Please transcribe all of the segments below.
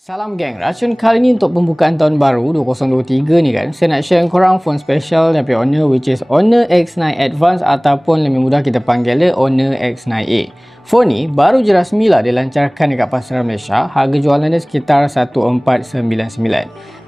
Salam geng, racun kali ni untuk pembukaan tahun baru 2023 ni kan Saya nak share korang phone special daripada Honor which is Honor X9 Advance ataupun lebih mudah kita panggil dia Honor X9A Phone ni baru je rasmi lah dilancarkan dekat pasaran Malaysia. Harga jualan dia sekitar 1499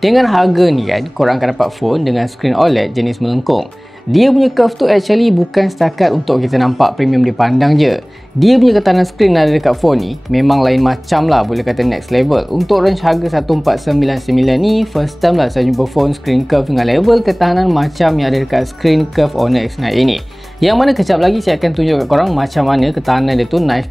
Dengan harga ni kan, korang akan dapat phone dengan screen OLED jenis melengkung dia punya curve tu actually bukan setakat untuk kita nampak premium dipandang je. Dia punya ketahanan screen ada dekat phone ni memang lain macam lah boleh kata next level. Untuk range harga 1499 ni first time lah saya jumpa phone screen curve dengan level ketahanan macam yang ada dekat screen curve Honor X9 ini. Yang mana kejap lagi saya akan tunjuk kat korang macam mana ketahanan dia tu nice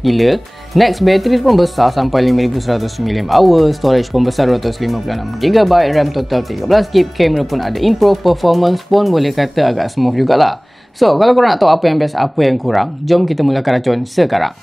gila. Next battery pun besar sampai 5100 mAh, storage pun besar 256GB, RAM total 13GB, kamera pun ada improve, performance pun boleh kata agak smooth jugalah. So, kalau korang nak tahu apa yang best, apa yang kurang, jom kita mulakan racun sekarang.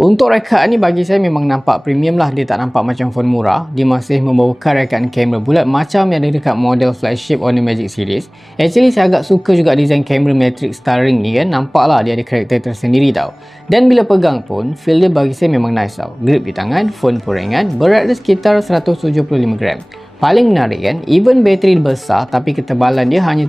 Untuk rekaan ni bagi saya memang nampak premium lah. Dia tak nampak macam phone murah. Dia masih membawakan rekaan kamera bulat macam yang ada dekat model flagship Honor Magic Series. Actually saya agak suka juga design kamera matrix starring ni kan. Nampak lah dia ada karakter tersendiri tau. Dan bila pegang pun, feel dia bagi saya memang nice tau. Grip di tangan, phone pun ringan. Berat dia sekitar 175 gram. Paling menarik kan, even bateri besar tapi ketebalan dia hanya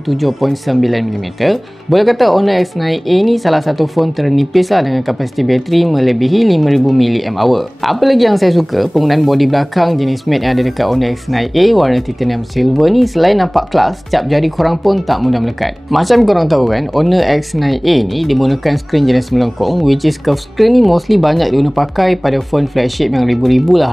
7.9mm. Boleh kata Honor X9A ni salah satu phone ternipis lah dengan kapasiti bateri melebihi 5000 mAh. Apa lagi yang saya suka, penggunaan bodi belakang jenis matte yang ada dekat Honor X9A warna titanium silver ni selain nampak kelas, cap jari korang pun tak mudah melekat. Macam korang tahu kan, Honor X9A ni menggunakan screen jenis melengkung which is curve screen ni mostly banyak diguna pakai pada phone flagship yang ribu-ribu lah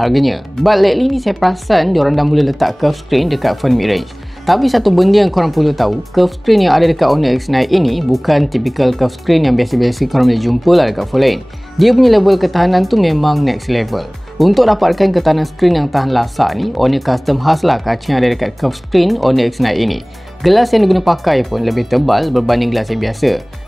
harganya. But lately ni saya perasan diorang dah mula letak curve screen dekat phone mid-range. Tapi satu benda yang korang perlu tahu, curve screen yang ada dekat Honor X9 ini bukan typical curve screen yang biasa-biasa korang boleh jumpa lah dekat phone lain. Dia punya level ketahanan tu memang next level. Untuk dapatkan ketahanan screen yang tahan lasak ni, Honor custom khas lah kaca yang ada dekat curve screen Honor X9 ini. Gelas yang diguna pakai pun lebih tebal berbanding gelas yang biasa.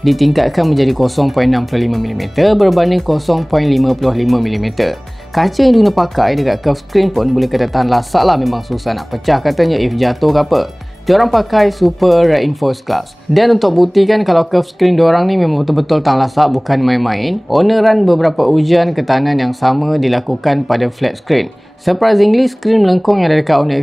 Ditingkatkan menjadi 0.65mm berbanding 0.55mm. Kaca yang diguna pakai dekat curve screen pun boleh kata tahan lasak lah memang susah nak pecah katanya if jatuh ke apa. Diorang pakai super reinforced glass. Dan untuk buktikan kalau curve screen diorang ni memang betul-betul tahan lasak bukan main-main, owner run beberapa ujian ketahanan yang sama dilakukan pada flat screen. Surprisingly, screen melengkung yang ada dekat Honor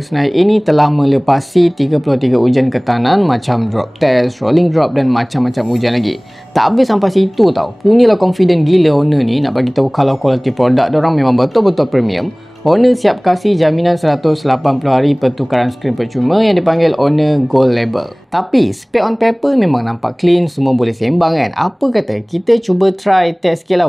X9 ini telah melepasi 33 ujian ketahanan macam drop test, rolling drop dan macam-macam ujian lagi. Tak habis sampai situ tau. Punyalah confident gila Honor ni nak bagi tahu kalau quality produk diorang memang betul-betul premium Honor siap kasih jaminan 180 hari pertukaran skrin percuma yang dipanggil Honor Gold Label. Tapi spec on paper memang nampak clean, semua boleh sembang kan. Apa kata kita cuba try test sikit lah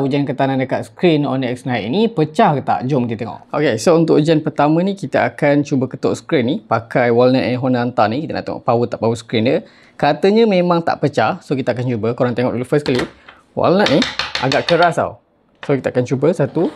ujian ketahanan dekat skrin Honor X9 ini pecah ke tak? Jom kita tengok. Okay, so untuk ujian pertama ni kita akan cuba ketuk skrin ni pakai walnut yang Honor hantar ni. Kita nak tengok power tak power skrin dia. Katanya memang tak pecah, so kita akan cuba. Korang tengok dulu first kali. Walnut ni agak keras tau. So kita akan cuba satu,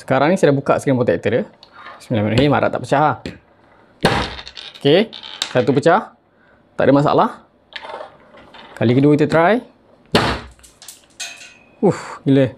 sekarang ni saya dah buka screen protector dia. Bismillahirrahmanirrahim. Harap tak pecah. Okey. Satu pecah. Tak ada masalah. Kali kedua kita try. Uff, gila.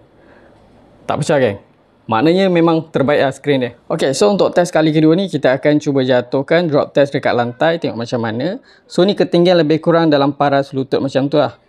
Tak pecah geng. Maknanya memang terbaik lah screen dia. Okay, so untuk test kali kedua ni, kita akan cuba jatuhkan drop test dekat lantai. Tengok macam mana. So ni ketinggian lebih kurang dalam paras lutut macam tu lah.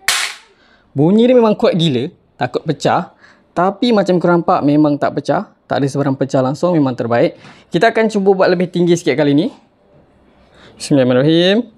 Bunyi dia memang kuat gila. Takut pecah. Tapi macam korang nampak memang tak pecah tak ada sebarang pecah langsung memang terbaik. Kita akan cuba buat lebih tinggi sikit kali ni. Bismillahirrahmanirrahim.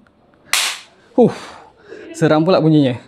Huh, seram pula bunyinya.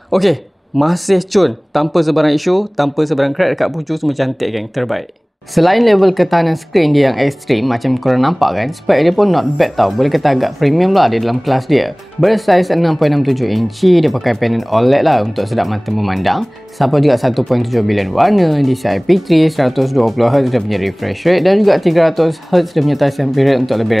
Ok masih cun. Tanpa sebarang isu tanpa sebarang crack dekat pucuk semua cantik geng. Terbaik Selain level ketahanan screen dia yang ekstrim macam korang nampak kan, spek dia pun not bad tau. Boleh kata agak premium lah di dalam kelas dia. Bersaiz 6.67 inci, dia pakai panel OLED lah untuk sedap mata memandang. Support juga 1.7 bilion warna, DCI P3, 120Hz dia punya refresh rate dan juga 300Hz dia punya touch period untuk lebih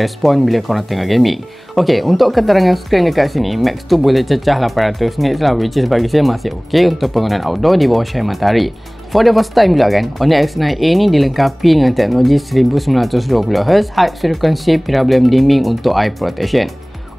respon bila korang tengah gaming. Ok, untuk keterangan screen dekat sini, max tu boleh cecah 800 nits lah which is bagi saya masih ok untuk penggunaan outdoor di bawah syai matahari. For the first time pula kan, Honor X9A ni dilengkapi dengan teknologi 1920Hz high frequency problem dimming untuk eye protection.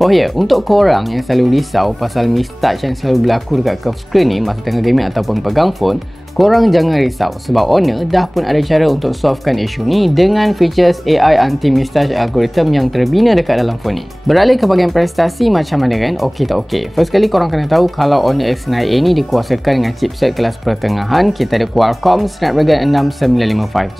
Oh ya, yeah, untuk korang yang selalu risau pasal mistouch yang selalu berlaku dekat curve screen ni masa tengah gaming ataupun pegang phone, korang jangan risau sebab Honor dah pun ada cara untuk solvekan isu ni dengan features AI anti-mismatch algorithm yang terbina dekat dalam phone ni. Beralih ke bahagian prestasi macam mana kan? Okey tak okey. First kali korang kena tahu kalau Honor X9A ni dikuasakan dengan chipset kelas pertengahan, kita ada Qualcomm Snapdragon 695 5G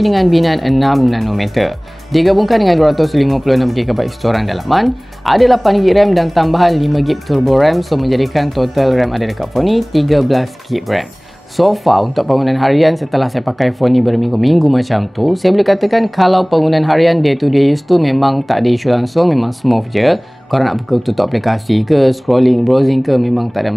dengan binaan 6 nanometer. Digabungkan dengan 256GB storan dalaman, ada 8GB RAM dan tambahan 5GB turbo RAM so menjadikan total RAM ada dekat phone ni 13GB RAM. So far untuk penggunaan harian setelah saya pakai phone ni berminggu-minggu macam tu Saya boleh katakan kalau penggunaan harian day to day use tu memang tak ada isu langsung Memang smooth je. Korang nak buka tutup aplikasi ke, scrolling, browsing ke memang tak ada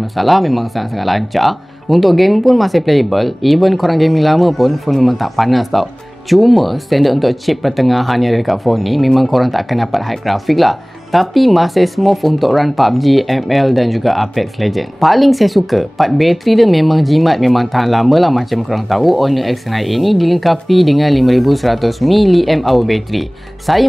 masalah Memang sangat-sangat lancar. Untuk game pun masih playable. Even korang gaming lama pun phone memang tak panas tau Cuma standard untuk chip pertengahan yang ada dekat phone ni Memang korang tak akan dapat high graphic lah tapi masih smooth untuk run PUBG, ML dan juga Apex Legend. Paling saya suka, part bateri dia memang jimat, memang tahan lama lah macam korang tahu Honor X9 ini dilengkapi dengan 5100 mAh bateri. Saya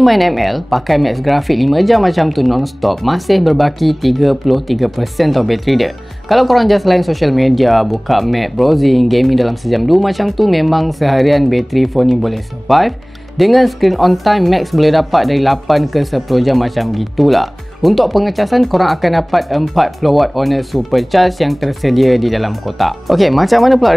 main ML, pakai max graphic 5 jam macam tu non-stop, masih berbaki 33% tau bateri dia. Kalau korang just lain social media, buka map, browsing, gaming dalam sejam dua macam tu memang seharian bateri phone ni boleh survive dengan screen on time max boleh dapat dari 8 ke 10 jam macam gitulah. Untuk pengecasan, korang akan dapat 4 kilowatt Honor Supercharge yang tersedia di dalam kotak. Okey, macam mana pula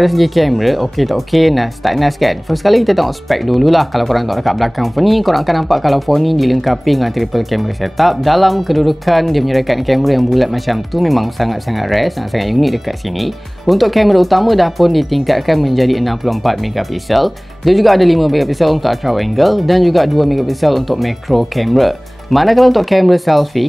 dari segi kamera? Okey tak okey, nice tak nice kan? First kali kita tengok spek dululah. Kalau korang tengok dekat belakang phone ni, korang akan nampak kalau phone ni dilengkapi dengan triple camera setup. Dalam kedudukan dia menyerahkan kamera yang bulat macam tu memang sangat-sangat rare, sangat-sangat unik dekat sini. Untuk kamera utama dah pun ditingkatkan menjadi 64 megapiksel. Dia juga ada 5 megapiksel untuk ultra wide angle dan juga 2 megapiksel untuk macro camera. Manakala untuk kamera selfie,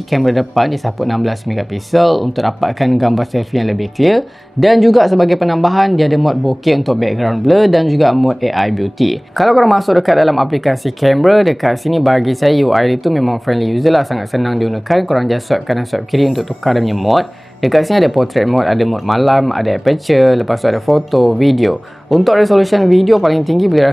kamera depan disaput 16MP untuk dapatkan gambar selfie yang lebih clear dan juga sebagai penambahan dia ada mod bokeh untuk background blur dan juga mod AI beauty. Kalau korang masuk dekat dalam aplikasi kamera, dekat sini bagi saya UI itu memang friendly user lah, sangat senang digunakan. Korang just swipe kanan swipe kiri untuk tukar dia punya mod. Dekat sini ada portrait mode, ada mode malam, ada aperture, lepas tu ada foto, video. Untuk resolution video paling tinggi boleh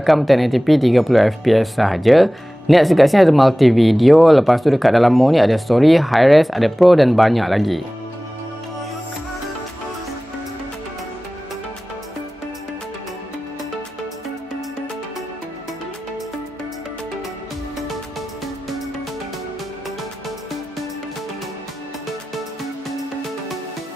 rakam 1080p 30fps sahaja. Next dekat sini ada multi video, lepas tu dekat dalam mode ni ada story, high res, ada pro dan banyak lagi.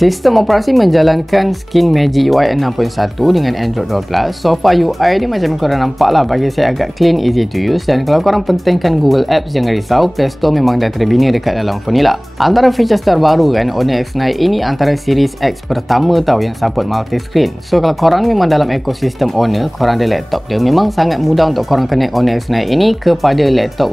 Sistem operasi menjalankan Skin Magic UI 6.1 dengan Android 12. So far UI dia macam korang nampak lah bagi saya agak clean, easy to use dan kalau korang pentingkan Google Apps jangan risau, Play Store memang dah terbina dekat dalam phone ni lah. Antara features terbaru kan, Honor X9 ini antara series X pertama tau yang support multi-screen. So kalau korang memang dalam ekosistem Honor, korang ada laptop dia, memang sangat mudah untuk korang connect Honor X9 ini kepada laptop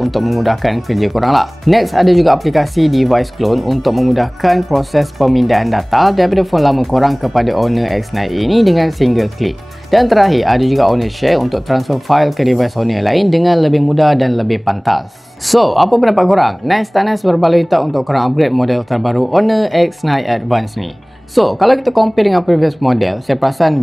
untuk memudahkan kerja korang lah. Next ada juga aplikasi device clone untuk memudahkan proses pemindahan data data daripada phone lama korang kepada owner X9 ini dengan single klik. Dan terakhir, ada juga owner share untuk transfer file ke device owner lain dengan lebih mudah dan lebih pantas. So, apa pendapat korang? Nice tak nice berbaloi tak untuk korang upgrade model terbaru Honor X9 Advance ni? So, kalau kita compare dengan previous model, saya perasan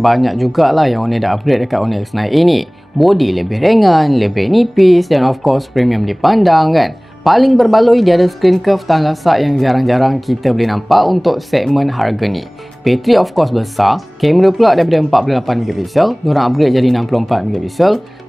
banyak jugalah yang Honor dah upgrade dekat Honor X9 ini. Body lebih ringan, lebih nipis dan of course premium dipandang kan? Paling berbaloi dia ada screen curve tahan lasak yang jarang-jarang kita boleh nampak untuk segmen harga ni. Bateri of course besar, kamera pula daripada 48MP, diorang upgrade jadi 64MP.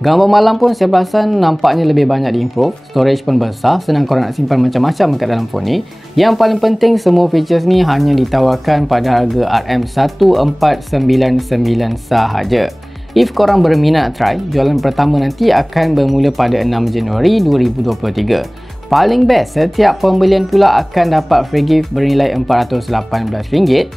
Gambar malam pun saya perasan nampaknya lebih banyak diimprove, storage pun besar, senang korang nak simpan macam-macam dekat dalam phone ni. Yang paling penting semua features ni hanya ditawarkan pada harga RM1499 sahaja. If korang berminat try, jualan pertama nanti akan bermula pada 6 Januari 2023. Paling best, setiap pembelian pula akan dapat free gift bernilai RM418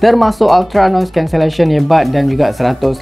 termasuk Ultra Noise Cancellation hebat dan juga 180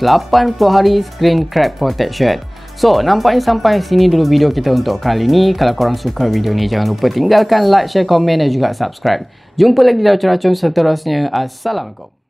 hari Screen Crack Protection. So, nampaknya sampai sini dulu video kita untuk kali ini. Kalau korang suka video ni, jangan lupa tinggalkan like, share, komen dan juga subscribe. Jumpa lagi dalam racun seterusnya. Assalamualaikum.